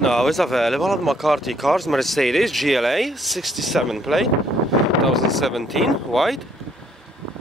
Now it's available at McCarthy Cars Mercedes GLA 67 plate 2017 white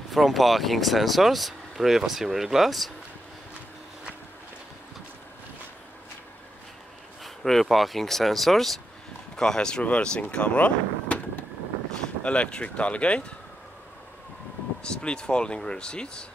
from parking sensors privacy rear glass rear parking sensors car has reversing camera electric tailgate split folding rear seats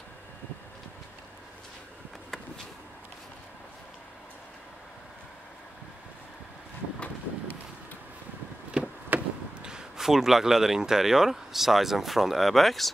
full black leather interior, sides and front airbags,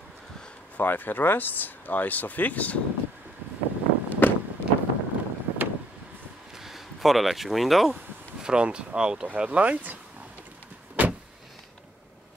5 headrests, ISOFIX, 4 electric window, front auto headlights,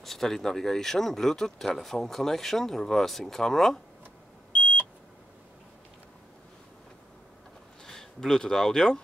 satellite navigation, Bluetooth, telephone connection, reversing camera, Bluetooth audio,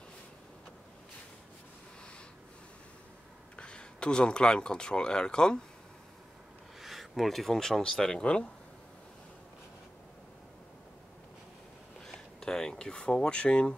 two-zone climate control aircon, multifunction steering wheel. Thank you for watching.